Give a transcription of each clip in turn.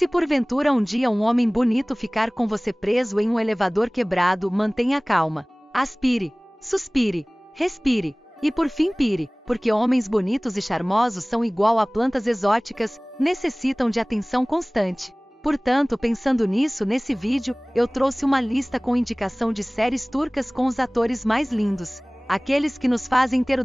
Se porventura um dia um homem bonito ficar com você preso em um elevador quebrado, mantenha calma. Aspire, suspire, respire. E por fim pire, porque homens bonitos e charmosos são igual a plantas exóticas, necessitam de atenção constante. Portanto, pensando nisso, nesse vídeo, eu trouxe uma lista com indicação de séries turcas com os atores mais lindos aqueles que nos fazem ter o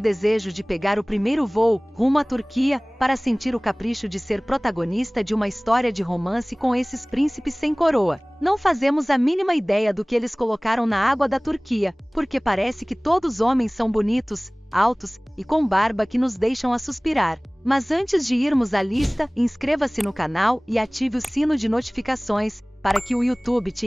desejo de pegar o primeiro voo rumo à Turquia para sentir o capricho de ser protagonista de uma história de romance com esses príncipes sem coroa. Não fazemos a mínima ideia do que eles colocaram na água da Turquia, porque parece que todos os homens são bonitos, altos e com barba que nos deixam a suspirar. Mas antes de irmos à lista, inscreva-se no canal e ative o sino de notificações para que o YouTube te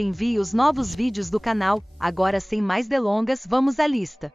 envie os novos vídeos do canal. Agora, sem mais delongas, vamos à lista.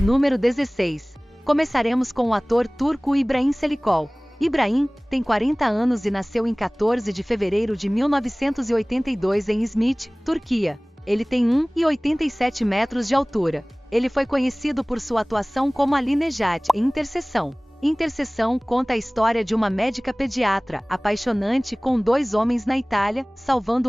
Número 16. Começaremos com o ator turco Ibrahim Selikol. Ibrahim tem 40 anos e nasceu em 14 de fevereiro de 1982 em Izmit, Turquia. Ele tem 1,87 metros de altura. Ele foi conhecido por sua atuação como Ali Nejat em Intercessão. Intercessão conta a história de uma médica pediatra apaixonante com dois homens na Itália, salvando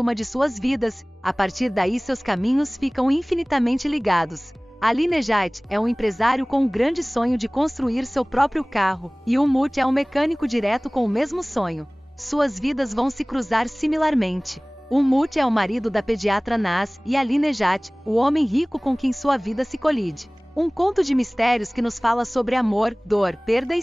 uma de suas vidas. A partir daí, seus caminhos ficam infinitamente ligados. Ali Nejat é um empresário com o grande sonho de construir seu próprio carro, e Umut é um mecânico direto com o mesmo sonho. Suas vidas vão se cruzar similarmente. Umut é o marido da pediatra Nas e Ali Nejat, o homem rico com quem sua vida se colide. Um conto de mistérios que nos fala sobre amor, dor, perda e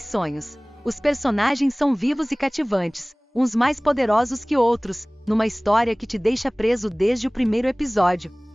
sonhos. Os personagens são vivos e cativantes, uns mais poderosos que outros, numa história que te deixa preso desde o primeiro episódio.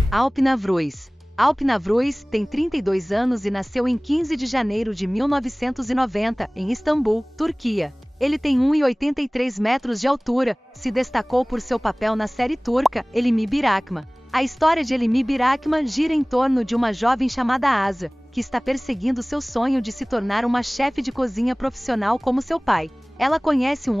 Alp Navruz. Alp Navruz tem 32 anos e nasceu em 15 de janeiro de 1990, em Istambul, Turquia. Ele tem 1,83 metros de altura, se destacou por seu papel na série turca Elimi Birakma. A história de Elimi Birakma gira em torno de uma jovem chamada Asa, que está perseguindo seu sonho de se tornar uma chefe de cozinha profissional como seu pai. Ela conhece um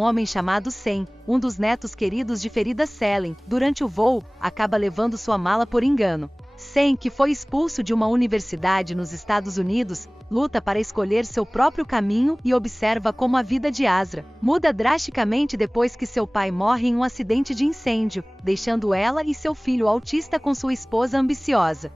homem chamado Sen, um dos netos queridos de Ferida Selen. Durante o voo, acaba levando sua mala por engano. Sen, que foi expulso de uma universidade nos Estados Unidos, luta para escolher seu próprio caminho e observa como a vida de Asra muda drasticamente depois que seu pai morre em um acidente de incêndio, deixando ela e seu filho autista com sua esposa ambiciosa.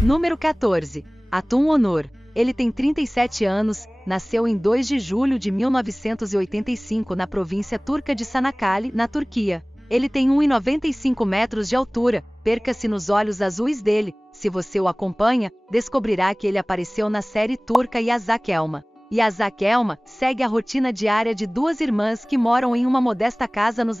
Número 14. Atum Honor. Ele tem 37 anos, nasceu em 2 de julho de 1985 na província turca de Sanakkale, na Turquia. Ele tem 1,95 metros de altura, perca-se nos olhos azuis dele, se você o acompanha, descobrirá que ele apareceu na série turca Yazak Elma. Yazak Elma segue a rotina diária de duas irmãs que moram em uma modesta casa nos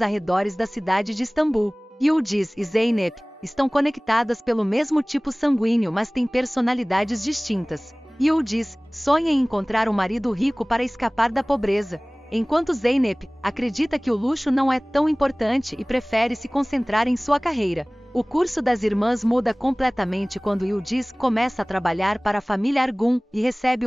arredores da cidade de Istambul. Yildiz e Zeynep estão conectadas pelo mesmo tipo sanguíneo mas têm personalidades distintas. Yildiz sonha em encontrar um marido rico para escapar da pobreza, enquanto Zeynep acredita que o luxo não é tão importante e prefere se concentrar em sua carreira. O curso das irmãs muda completamente quando Yildiz começa a trabalhar para a família Argun e recebe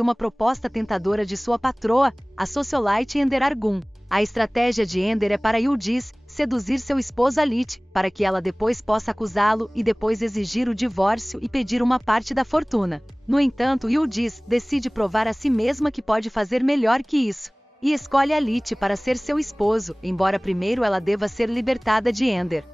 uma proposta tentadora de sua patroa, a socialite Ender Argun. A estratégia de Ender é para Yildiz seduzir seu esposo Alit, para que ela depois possa acusá-lo e depois exigir o divórcio e pedir uma parte da fortuna. No entanto, Yildiz decide provar a si mesma que pode fazer melhor que isso. E escolhe Alit para ser seu esposo, embora primeiro ela deva ser libertada de Ender.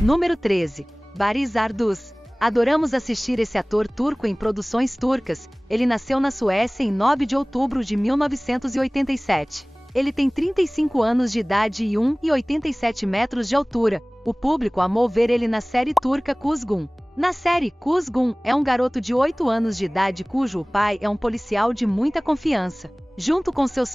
Número 13. Baris Arduz. Adoramos assistir esse ator turco em produções turcas. Ele nasceu na Suécia em 9 de outubro de 1987. Ele tem 35 anos de idade e 1,87 metros de altura. O público amou ver ele na série turca Kuzgun. Na série, Kuzgun é um garoto de 8 anos de idade cujo pai é um policial de muita confiança. Junto com seus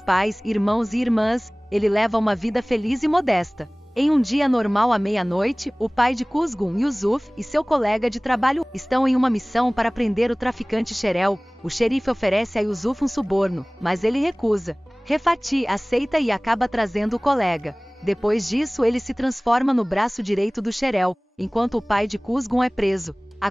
pais, irmãos e irmãs, ele leva uma vida feliz e modesta. Em um dia normal à meia-noite, o pai de Kuzgun, Yusuf, e seu colega de trabalho estão em uma missão para prender o traficante Sherel. O xerife oferece a Yusuf um suborno, mas ele recusa. Refati aceita e acaba trazendo o colega. Depois disso, ele se transforma no braço direito do Xerel, enquanto o pai de Kuzgun é preso. A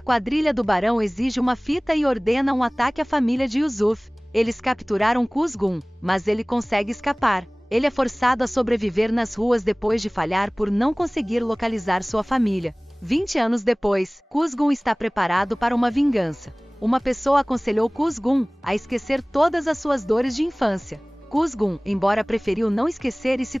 quadrilha do barão exige uma fita e ordena um ataque à família de Yusuf. Eles capturaram Kuzgun, mas ele consegue escapar. Ele é forçado a sobreviver nas ruas depois de falhar por não conseguir localizar sua família. 20 anos depois, Kuzgun está preparado para uma vingança. Uma pessoa aconselhou Kuzgun a esquecer todas as suas dores de infância. Kuzgun, embora preferiu não esquecer e se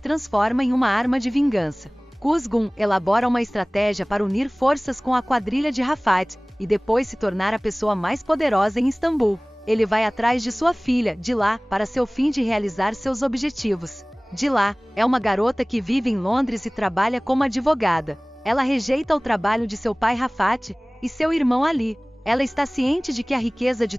transforma em uma arma de vingança. Kuzgun elabora uma estratégia para unir forças com a quadrilha de Rafat e depois se tornar a pessoa mais poderosa em Istambul. Ele vai atrás de sua filha, Dilá, para seu fim de realizar seus objetivos. Dilá é uma garota que vive em Londres e trabalha como advogada. Ela rejeita o trabalho de seu pai Rafat e seu irmão Ali. Ela está ciente de que a riqueza de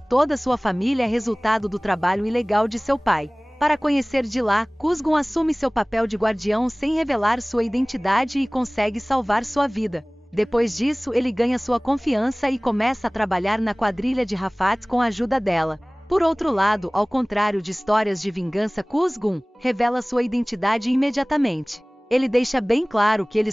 toda sua família é resultado do trabalho ilegal de seu pai. Para conhecer de lá, Kuzgun assume seu papel de guardião sem revelar sua identidade e consegue salvar sua vida. Depois disso, ele ganha sua confiança e começa a trabalhar na quadrilha de Rafat com a ajuda dela. Por outro lado, ao contrário de histórias de vingança, Kuzgun revela sua identidade imediatamente. Ele deixa bem claro que ele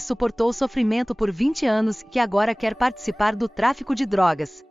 suportou o sofrimento por 20 anos e que agora quer participar do tráfico de drogas.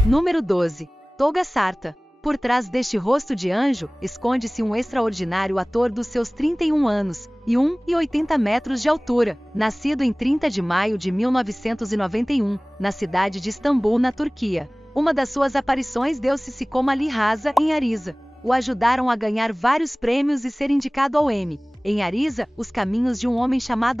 Número 12. Toga Sarta por trás deste rosto de anjo, esconde-se um extraordinário ator dos seus 31 anos e 1,80 metros de altura, nascido em 30 de maio de 1991, na cidade de Istambul, na Turquia. Uma das suas aparições deu-se como Ali Raza, em Ariza. O ajudaram a ganhar vários prêmios e ser indicado ao Emmy. Em Ariza, os caminhos de um homem chamado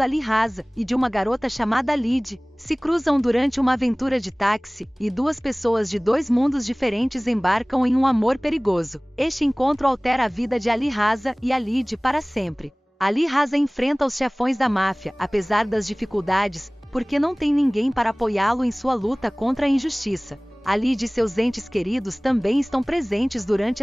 Ali Raza e de uma garota chamada Lid se cruzam durante uma aventura de táxi, e duas pessoas de dois mundos diferentes embarcam em um amor perigoso. Este encontro altera a vida de Ali Raza e Lid para sempre. Ali Raza enfrenta os chefões da máfia, apesar das dificuldades, porque não tem ninguém para apoiá-lo em sua luta contra a injustiça. Ali e seus entes queridos também estão presentes durante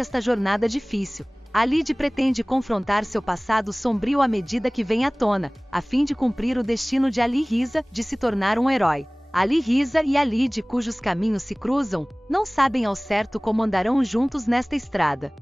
esta jornada difícil. Alid pretende confrontar seu passado sombrio à medida que vem à tona, a fim de cumprir o destino de Ali Riza de se tornar um herói. Ali Riza e Alid, cujos caminhos se cruzam, não sabem ao certo como andarão juntos nesta estrada.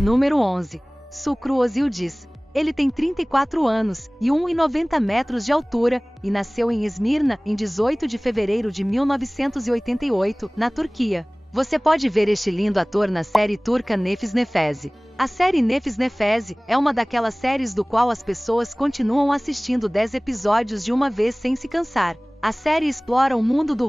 Número 11. Sucru Ozil diz. Ele tem 34 anos e 1,90 metros de altura e nasceu em Esmirna em 18 de fevereiro de 1988, na Turquia. Você pode ver este lindo ator na série turca Nefis Nefezi. A série Nefis Nefese é uma daquelas séries do qual as pessoas continuam assistindo 10 episódios de uma vez sem se cansar. A série explora o mundo do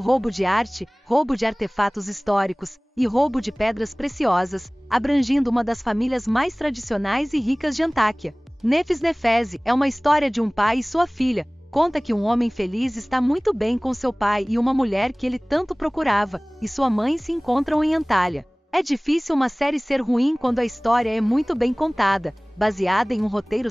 roubo de arte, roubo de artefatos históricos e roubo de pedras preciosas, abrangindo uma das famílias mais tradicionais e ricas de Antáquia. Nefis Nefese é uma história de um pai e sua filha. Conta que um homem feliz está muito bem com seu pai e uma mulher que ele tanto procurava, e sua mãe se encontram em Antália. É difícil uma série ser ruim quando a história é muito bem contada, baseada em um roteiro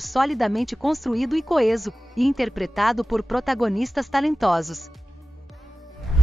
solidamente construído e coeso, e interpretado por protagonistas talentosos.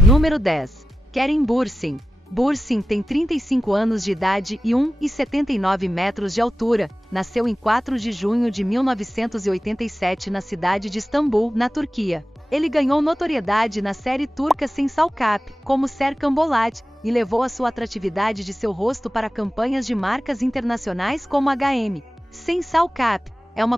Número 10. Karen Bursin. Bursin tem 35 anos de idade e 1,79 metros de altura. Nasceu em 4 de junho de 1987 na cidade de Istambul, na Turquia. Ele ganhou notoriedade na série turca Sensal Cap, como Serkan Bolat, e levou a sua atratividade de seu rosto para campanhas de marcas internacionais como HM. Sensal Cap é uma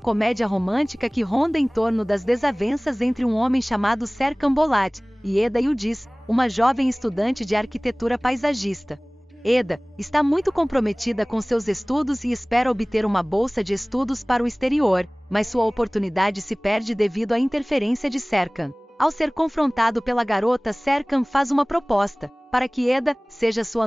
comédia romântica que ronda em torno das desavenças entre um homem chamado Serkan Bolat e Eda Yildiz, uma jovem estudante de arquitetura paisagista. Eda está muito comprometida com seus estudos e espera obter uma bolsa de estudos para o exterior, mas sua oportunidade se perde devido à interferência de Serkan. Ao ser confrontado pela garota, Serkan faz uma proposta para que Eda seja sua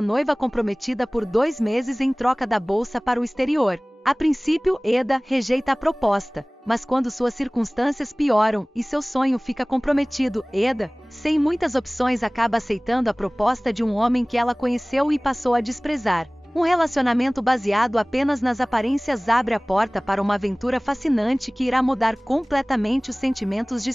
noiva comprometida por dois meses em troca da bolsa para o exterior. A princípio, Eda rejeita a proposta, mas quando suas circunstâncias pioram e seu sonho fica comprometido, Eda, sem muitas opções, acaba aceitando a proposta de um homem que ela conheceu e passou a desprezar. Um relacionamento baseado apenas nas aparências abre a porta para uma aventura fascinante que irá mudar completamente os sentimentos de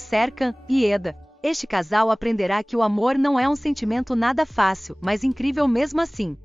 Serkan e Eda. Este casal aprenderá que o amor não é um sentimento nada fácil, mas incrível mesmo assim.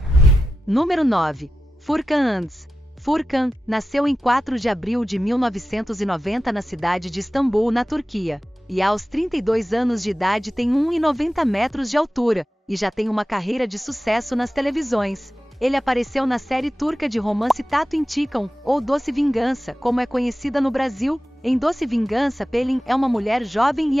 Número 9. Furkan Ands. Furkan nasceu em 4 de abril de 1990 na cidade de Istambul, na Turquia, e aos 32 anos de idade tem 1,90 metros de altura, e já tem uma carreira de sucesso nas televisões. Ele apareceu na série turca de romance Tato Intikam, ou Doce Vingança, como é conhecida no Brasil. Em Doce Vingança, Pelin é uma mulher jovem e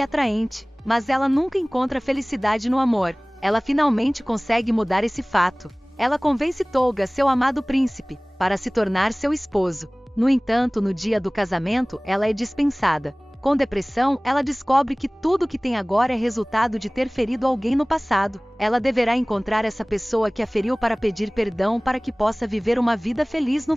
atraente, mas ela nunca encontra felicidade no amor. Ela finalmente consegue mudar esse fato. Ela convence Tolga, seu amado príncipe, para se tornar seu esposo. No entanto, no dia do casamento, ela é dispensada. Com depressão, ela descobre que tudo que tem agora é resultado de ter ferido alguém no passado. Ela deverá encontrar essa pessoa que a feriu para pedir perdão para que possa viver uma vida feliz no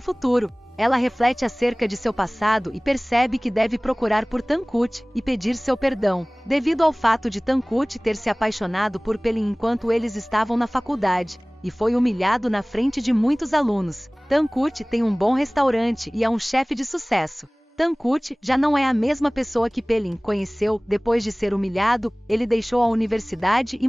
futuro. Ela reflete acerca de seu passado e percebe que deve procurar por Tankut e pedir seu perdão, devido ao fato de Tankut ter se apaixonado por Pelin enquanto eles estavam na faculdade, e foi humilhado na frente de muitos alunos. Tankut tem um bom restaurante e é um chefe de sucesso. Tankut já não é a mesma pessoa que Pelin conheceu depois de ser humilhado, ele deixou a universidade e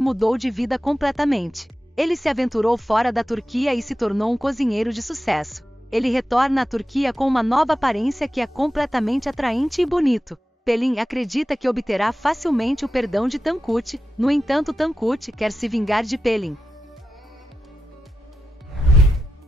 mudou de vida completamente. Ele se aventurou fora da Turquia e se tornou um cozinheiro de sucesso. Ele retorna à Turquia com uma nova aparência que é completamente atraente e bonito. Pelin acredita que obterá facilmente o perdão de Tankut, no entanto Tankut quer se vingar de Pelin.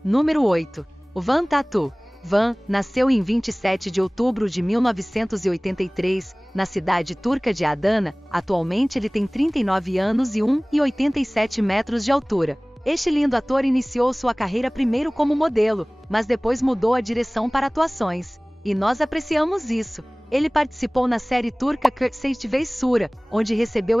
Número 8. Van Tatu Van nasceu em 27 de outubro de 1983, na cidade turca de Adana. Atualmente ele tem 39 anos e 1,87 metros de altura. Este lindo ator iniciou sua carreira primeiro como modelo, mas depois mudou a direção para atuações. E nós apreciamos isso. Ele participou na série turca Kurtseyit Veysura, onde recebeu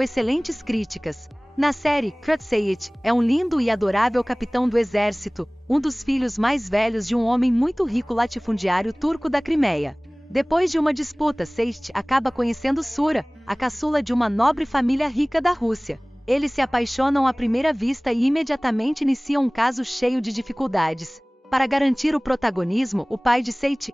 excelentes críticas. Na série, Krutseyit é um lindo e adorável capitão do exército, um dos filhos mais velhos de um homem muito rico latifundiário turco da Crimeia. Depois de uma disputa, Seit acaba conhecendo Sura, a caçula de uma nobre família rica da Rússia. Eles se apaixonam à primeira vista e imediatamente iniciam um caso cheio de dificuldades. Para garantir o protagonismo, o pai de Seit,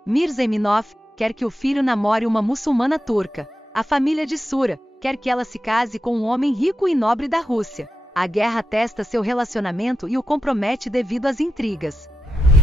Mirza Eminov, quer que o filho namore uma muçulmana turca. A família de Sura, quer que ela se case com um homem rico e nobre da Rússia. A guerra testa seu relacionamento e o compromete devido às intrigas.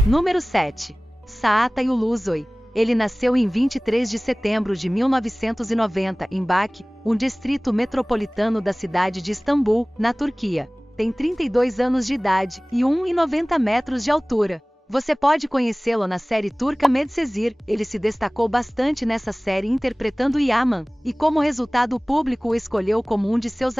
Número 7. Saata Yuluzoi. Ele nasceu em 23 de setembro de 1990 em Bak, um distrito metropolitano da cidade de Istambul, na Turquia. Tem 32 anos de idade e 1,90 metros de altura. Você pode conhecê-lo na série turca Medsezir, ele se destacou bastante nessa série interpretando Yaman, e como resultado o público o escolheu como um de seus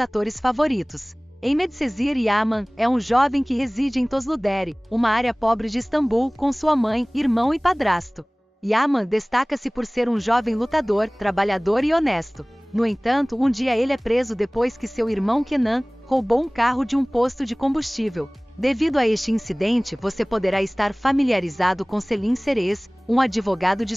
atores favoritos. Em Medsezir Yaman é um jovem que reside em Tosludere, uma área pobre de Istambul, com sua mãe, irmão e padrasto. Yaman destaca-se por ser um jovem lutador, trabalhador e honesto. No entanto, um dia ele é preso depois que seu irmão Kenan roubou um carro de um posto de combustível, Devido a este incidente, você poderá estar familiarizado com Selim Cerez, um advogado de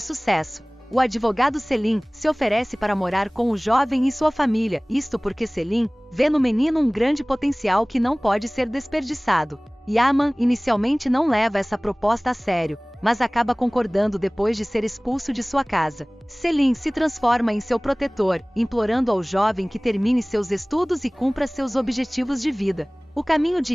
sucesso. O advogado Selim se oferece para morar com o jovem e sua família, isto porque Selim vê no menino um grande potencial que não pode ser desperdiçado. Yaman inicialmente não leva essa proposta a sério, mas acaba concordando depois de ser expulso de sua casa. Selim se transforma em seu protetor, implorando ao jovem que termine seus estudos e cumpra seus objetivos de vida. O caminho de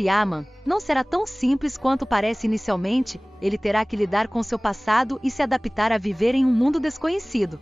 Yaman não será tão simples quanto parece inicialmente, ele terá que lidar com seu passado e se adaptar a viver em um mundo desconhecido.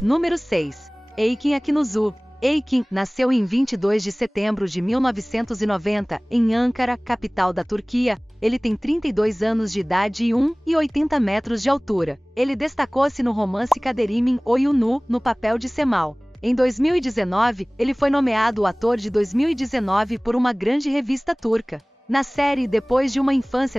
Número 6. Eikin Akinuzu. Eikin nasceu em 22 de setembro de 1990, em Ankara, capital da Turquia. Ele tem 32 anos de idade e 1,80 metros de altura. Ele destacou-se no romance Kaderimin Oyunu, no papel de Semal. Em 2019, ele foi nomeado o ator de 2019 por uma grande revista turca. Na série Depois de uma infância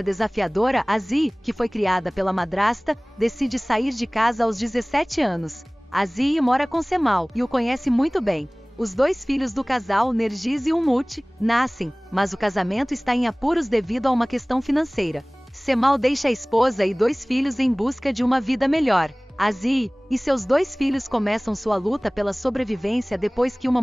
desafiadora, Azi, que foi criada pela madrasta, decide sair de casa aos 17 anos. Azi mora com Semal e o conhece muito bem. Os dois filhos do casal, Nergiz e Umut, nascem, mas o casamento está em apuros devido a uma questão financeira. Semal deixa a esposa e dois filhos em busca de uma vida melhor. Azi e seus dois filhos começam sua luta pela sobrevivência depois que uma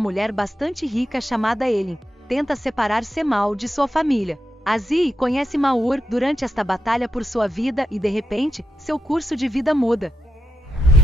mulher bastante rica chamada Elin tenta separar Semal de sua família. Azi conhece Maur durante esta batalha por sua vida e de repente, seu curso de vida muda.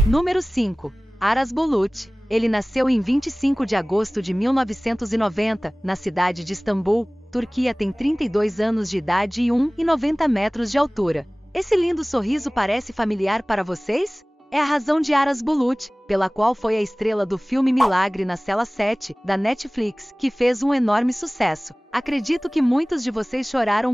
Número 5. Aras Bulut. Ele nasceu em 25 de agosto de 1990, na cidade de Istambul, Turquia tem 32 anos de idade e 1,90 metros de altura. Esse lindo sorriso parece familiar para vocês? É a razão de Aras Bulut, pela qual foi a estrela do filme Milagre na Cela 7, da Netflix, que fez um enorme sucesso. Acredito que muitos de vocês choraram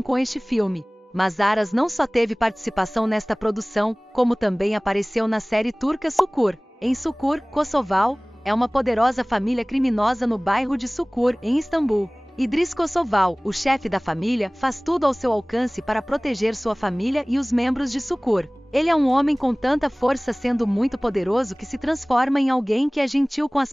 com este filme. Mas Aras não só teve participação nesta produção, como também apareceu na série turca Sukur. Em Sukur, Kosoval, é uma poderosa família criminosa no bairro de Sukur, em Istambul. Idris Kosoval, o chefe da família, faz tudo ao seu alcance para proteger sua família e os membros de Sukur. Ele é um homem com tanta força, sendo muito poderoso, que se transforma em alguém que é gentil com as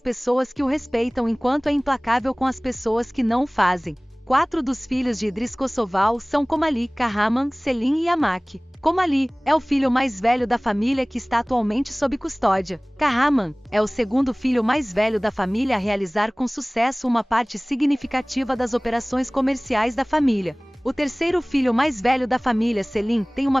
pessoas que o respeitam, enquanto é implacável com as pessoas que não o fazem. Quatro dos filhos de Idris Kosoval são Komali, Kahraman, Selim e Amak. Komali é o filho mais velho da família que está atualmente sob custódia. Kahraman é o segundo filho mais velho da família a realizar com sucesso uma parte significativa das operações comerciais da família. O terceiro filho mais velho da família, Selim, tem uma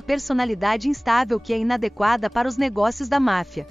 personalidade instável que é inadequada para os negócios da máfia.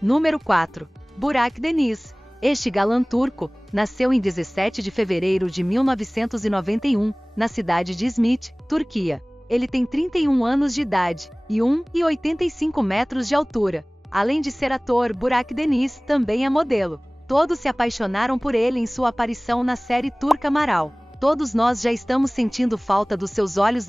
Número 4. Burak Deniz. Este galã turco nasceu em 17 de fevereiro de 1991, na cidade de Izmit, Turquia. Ele tem 31 anos de idade e 1,85 metros de altura. Além de ser ator, Burak Deniz também é modelo. Todos se apaixonaram por ele em sua aparição na série turca Maral. Todos nós já estamos sentindo falta dos seus olhos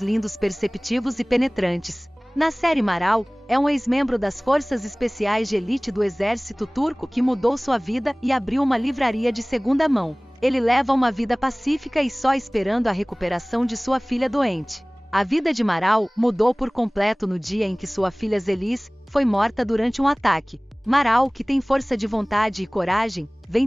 lindos, perceptivos e penetrantes. Na série Maral, é um ex-membro das Forças Especiais de Elite do Exército Turco que mudou sua vida e abriu uma livraria de segunda mão. Ele leva uma vida pacífica e só esperando a recuperação de sua filha doente. A vida de Maral mudou por completo no dia em que sua filha Zelis foi morta durante um ataque. Maral, que tem força de vontade e coragem, vem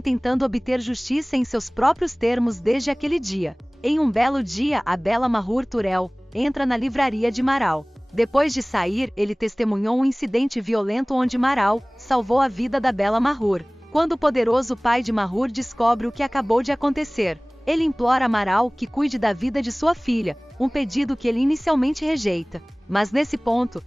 tentando obter justiça em seus próprios termos desde aquele dia. Em um belo dia, a bela Mahur Turel entra na livraria de Maral. Depois de sair, ele testemunhou um incidente violento onde Maral salvou a vida da bela Mahur. Quando o poderoso pai de Mahur descobre o que acabou de acontecer, ele implora a Maral que cuide da vida de sua filha, um pedido que ele inicialmente rejeita. Mas nesse ponto,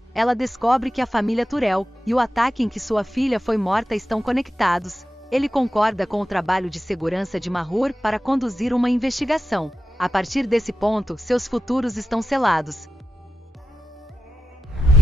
ela descobre que a família Turel e o ataque em que sua filha foi morta estão conectados. Ele concorda com o trabalho de segurança de Mahur para conduzir uma investigação. A partir desse ponto, seus futuros estão selados.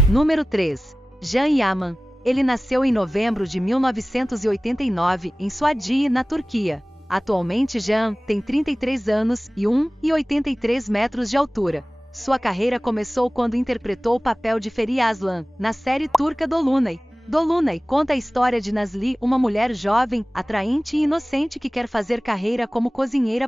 Número 3. Jan Yaman. Ele nasceu em novembro de 1989 em Suadi, na Turquia. Atualmente Jan tem 33 anos e 1,83 metros de altura. Sua carreira começou quando interpretou o papel de Feri Aslan, na série turca Dolunay, Dolunay conta a história de Nasli, uma mulher jovem, atraente e inocente que quer fazer carreira como cozinheira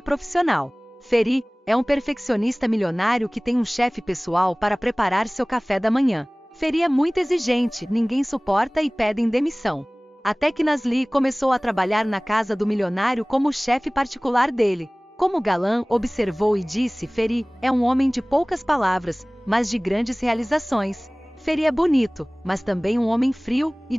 profissional. Feri é um perfeccionista milionário que tem um chefe pessoal para preparar seu café da manhã. Feri é muito exigente, ninguém suporta e pedem demissão. Até que Nasli começou a trabalhar na casa do milionário como chefe particular dele. Como galã observou e disse, Feri é um homem de poucas palavras, mas de grandes realizações. Feri é bonito, mas também um homem frio e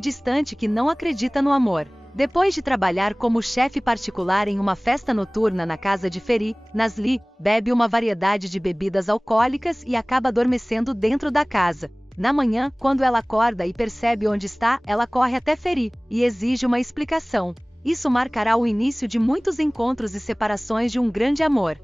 distante que não acredita no amor. Depois de trabalhar como chefe particular em uma festa noturna na casa de Feri, Nasli bebe uma variedade de bebidas alcoólicas e acaba adormecendo dentro da casa. Na manhã, quando ela acorda e percebe onde está, ela corre até Feri e exige uma explicação. Isso marcará o início de muitos encontros e separações de um grande amor.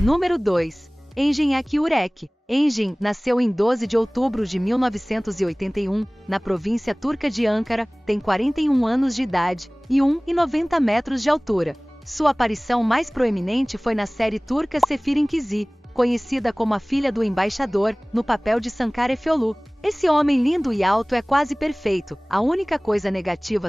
Número 2. Engenhak Urek. Engin nasceu em 12 de outubro de 1981, na província turca de Ankara, tem 41 anos de idade e 1,90 metros de altura. Sua aparição mais proeminente foi na série turca Sefir Inkizi, conhecida como a filha do embaixador, no papel de Sankar Efeolu. Esse homem lindo e alto é quase perfeito. A única coisa negativa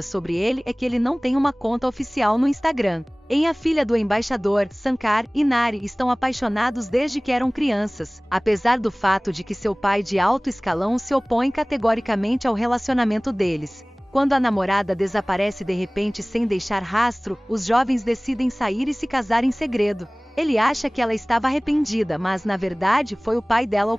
sobre ele é que ele não tem uma conta oficial no Instagram. Em A Filha do Embaixador, Sankar e Nari estão apaixonados desde que eram crianças, apesar do fato de que seu pai de alto escalão se opõe categoricamente ao relacionamento deles. Quando a namorada desaparece de repente sem deixar rastro, os jovens decidem sair e se casar em segredo. Ele acha que ela estava arrependida, mas na verdade foi o pai dela o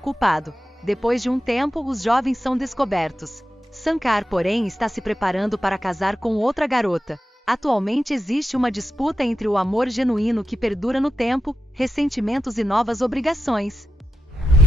culpado. Depois de um tempo, os jovens são descobertos. Sankar, porém, está se preparando para casar com outra garota. Atualmente existe uma disputa entre o amor genuíno que perdura no tempo, ressentimentos e novas obrigações.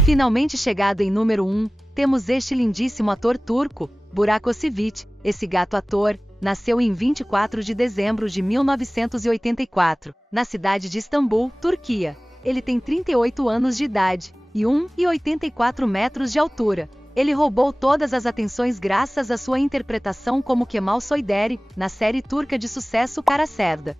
Finalmente chegado em número 1, um, temos este lindíssimo ator turco, Burak Osivic. Esse gato ator, nasceu em 24 de dezembro de 1984, na cidade de Istambul, Turquia. Ele tem 38 anos de idade e 1,84 metros de altura. Ele roubou todas as atenções graças à sua interpretação como Kemal Soyderi, na série turca de sucesso Kara Serda,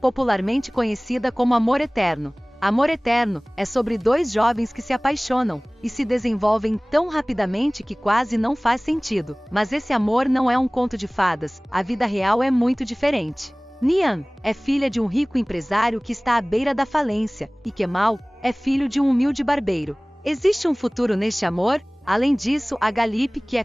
popularmente conhecida como Amor Eterno. Amor Eterno é sobre dois jovens que se apaixonam e se desenvolvem tão rapidamente que quase não faz sentido. Mas esse amor não é um conto de fadas, a vida real é muito diferente. Nihan é filha de um rico empresário que está à beira da falência, e Kemal é filho de um humilde barbeiro. Existe um futuro neste amor? Além disso, há Galip, que é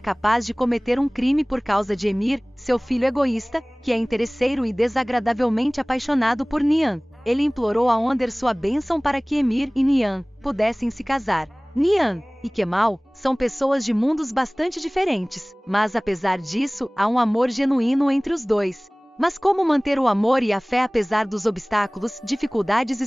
capaz de cometer um crime por causa de Emir, seu filho egoísta, que é interesseiro e desagradavelmente apaixonado por Nian. Ele implorou a Onder sua bênção para que Emir e Nian pudessem se casar. Nian e Kemal são pessoas de mundos bastante diferentes, mas apesar disso, há um amor genuíno entre os dois. Mas como manter o amor e a fé apesar dos obstáculos, dificuldades e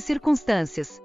circunstâncias?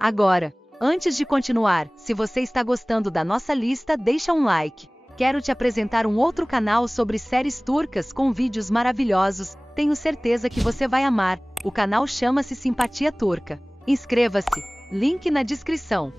Agora, antes de continuar, se você está gostando da nossa lista, deixa um like. Quero te apresentar um outro canal sobre séries turcas com vídeos maravilhosos, tenho certeza que você vai amar. O canal chama-se Simpatia Turca. Inscreva-se, link na descrição.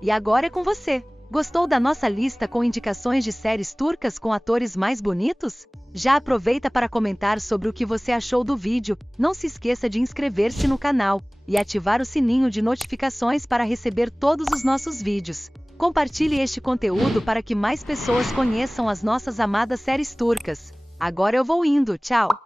E agora é com você. Gostou da nossa lista com indicações de séries turcas com atores mais bonitos? Já aproveita para comentar sobre o que você achou do vídeo, não se esqueça de inscrever-se no canal e ativar o sininho de notificações para receber todos os nossos vídeos. Compartilhe este conteúdo para que mais pessoas conheçam as nossas amadas séries turcas. Agora eu vou indo, tchau!